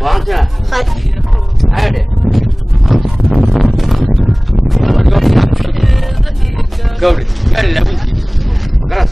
وانت عادي قولي قال لا بنتي خلاص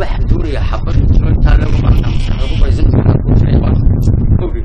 واحد دوري يا حبر انت لو ما أنا مش هقول بايزن قولي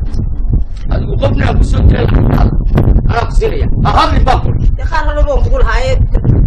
هذا قبنا ابو سنت أنا قصيريا اخذني باكل qaar hore baan kugu lahaayeen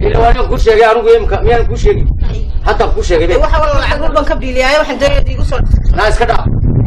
إلا وأنا كل شيء أنا قوي مك مين كل شيء حتى كل شيء بيه waxa wala lacag dhul baan ka biiliyay waxaan doonayay igu soo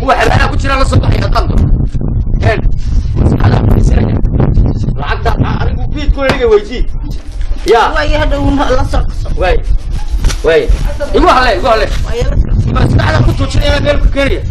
kuwa xalaalaha ku jira la soo baxaya qando lacagta arigu biid ku dhiga weydii ya way hadda uu la socdo way way igu hale igu hale ma saxda ku tuujinayna meel ku kariya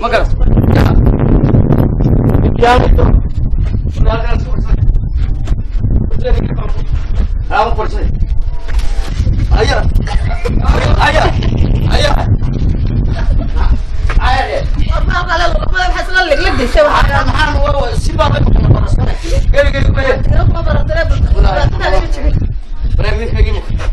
ma garas ya ya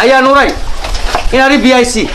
ayaa nuray in ani b i c.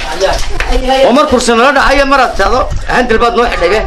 Oo mar kursi nala dhaxayo maraad taado handil baad noo xidhaybe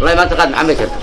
wallahi maanta qaad maxamed karta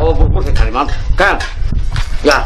oo burburka kari maanta. Kaan. Ya.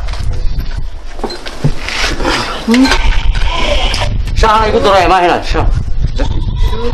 شهر يقول درايه ما هنا شهر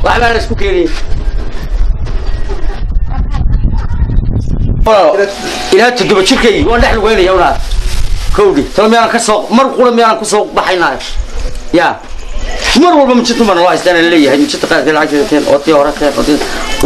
واحد انا اسمه كيري ilaa toddoba jirkay waan dhex lugeynaya unaa kowdhi tala miyaanan ka soo mar qura miyaanan ku soo baxaynaa ya mar walba mijintu baan loo haystaan leeyahay mijinta qaarkeed lacagteeda keen oo tii hore keen oo tii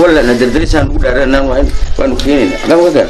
walla na derderisaan ugu dhaaranaan waan waanu keenayna ma uga gaar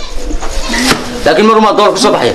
laakiin mar umaa doolar ku soo baxaya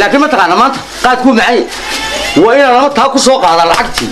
laakiin ma taqaana maanta qaadkuu macay waa inaan ama taa ku soo qaadaa lacagtii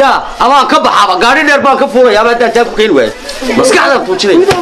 ya amaan ka baxaaba gaadhi dheer baan ka fuulayaaba haddaan taa ku keeni waayo maskaxdaan tuujinaytan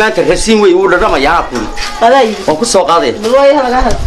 maanta rasiin wey wuu dhadhamayaa waan ku soo qaadaya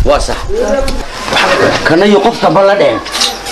waa sax kanayo qof damba la dheen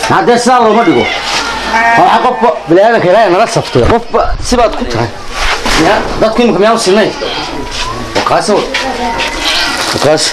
haddee sidaa looma dhigo waa qofba biniaadanka ilaahay nala saftoy qofba sibaad ku tahay dadku imika miyaa u sinnayn kaas kaas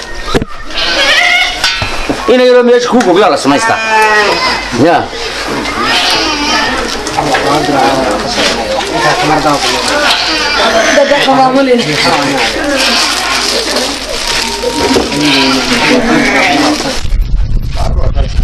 yaroo meesha kuu gogyaa la samaystaa ya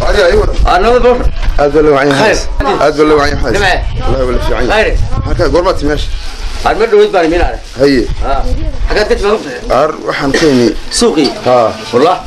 علي أيوه anaba bor هذا اللي وعين خير. حاس هذا اللي وعين حاس دمعه والله ولا في ma dhowdbaawaaan ah, ka imi suuqii?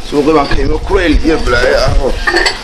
Suuqii baan ka imi kulayl iyo balaaye aho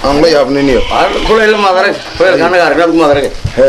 aan la yaabniniyo kulayl maad arag. Kulaylka annaga aragnaad maad araga he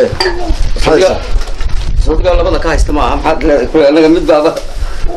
sabdigaa labada ka haysta maaha maxaad leedahay kulayl annaga mid baaba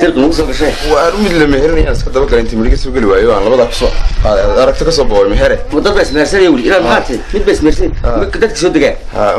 waan u mid la meherin ayaan iska dabagala inta midhiga soo geli waayo aan labadaa ku soo aragto ka soo boqoy mehere dad baa ismeersanaya weli ilaa maxaate ah. mid baa ismeersan ah. dadka soo degaa ah,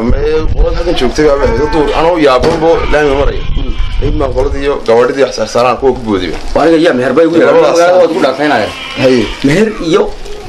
qolad halkan joogtay baa duur anoo yaabonbo laami marayo. Hmm. Imaa qolada iyo gabadhida iyo xsaarsaaraan kuwa ku boodiyo. Aniga yaa meher baa igu yaad ugu dhaafaynaaya haye meher iyo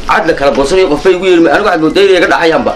cad la kala goosanayo qof bay igu yeermi anigu cad moodayna iga dhacayaanba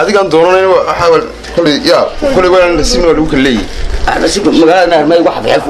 adigaan doonanayn waxaa kolay yaa kolay waa lasin waa lagu kala leeyahy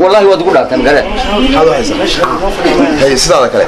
wallahi waad igu dhaaftaa magaalada maxaad u haysaa haye sidaada kale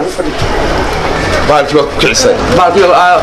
baalkii baa ku kicisay baalkii aa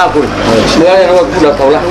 aa kuri magaaladana waad igu dhaaftaa wallahi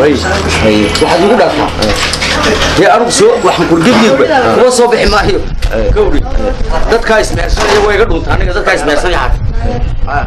way waxaad igu dhaaftaa dee anigu soo waxaan kurgebiyeedba kuwa soo bixi maayo gawri dadkaa ismeersanaya waa iga dhunta aniga dadkaa ismeersanaya xataa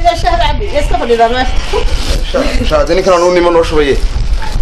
ida shahar cabdi iska fadhidaa meesha shaadi ninkan anuu nima noo shubaye waa sheekeynaysaa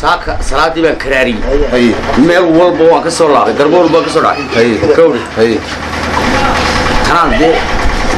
saaka salaadii baan karaariyey haye meel walba waan ka soo laabay garbo walba waan ka soo dhacay haye gawri haye tanaan dee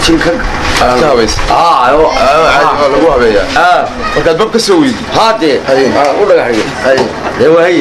jinka ka habaysa aa oo caadi waa lagu habeeyaa aa markaad bab ka soo weydi haadee Haye. u dhagaxay haye dee waaye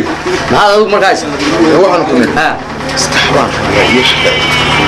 maxaad adigu markaas dee waxaan ku nidhi haa iskaxbaan iyo shaqeey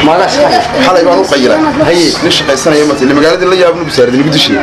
maadaa shaqay xalay baan u qayilay Haye. nin shaqaysanaya mata ile magaaladii la yaabnu basaaradin igu dishay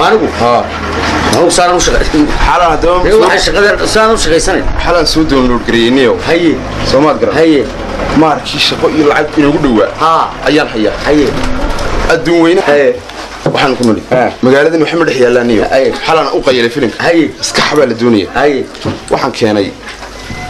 maanigu haa saanaan u shaqaysanayn xalaan soo download gareeyniyo haye soomaad garan haye maarkii shaqo iyo lacag inoogu dhowaa haa ayaan hayaa haye adduun weyne haye waxaan ku nuli Haa. magaaladan waxa ma dhex yaalaaniyo Haye. xalaan u qayilay filimka haye iskax baa la doonaya haye waxaan keenay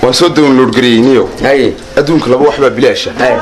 waan soo download gareeyniyo haye adduunka laba wax baa bilaasha haye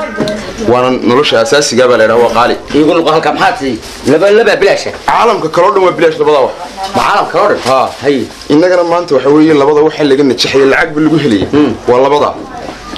وأنا نلوش اساسي جبل أنا هو قالي يقول لك هلك محاتي لبا لبا بلاش عالم كرود ما بلاش لبا دوح ما عالم كرود ها. هي. ان أنا ما أنت وحوي لبا دوح اللي قلنا تشحي العق اللي قلت لي والله بضا.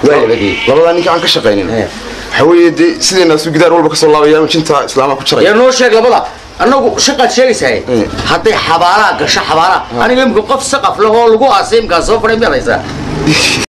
ولا بدي والله انك عن كشقينين إيه. حوي دي سيدي الناس وقدر ولا بكسر الله وياهم انت اسلام اكو شرعي يا نو شيك لبا أنا أقول شقة شيء سي إيه. حطي حبارا قش حبارا أنا يمكن قف سقف له هو لو اسيم كان سفر يبي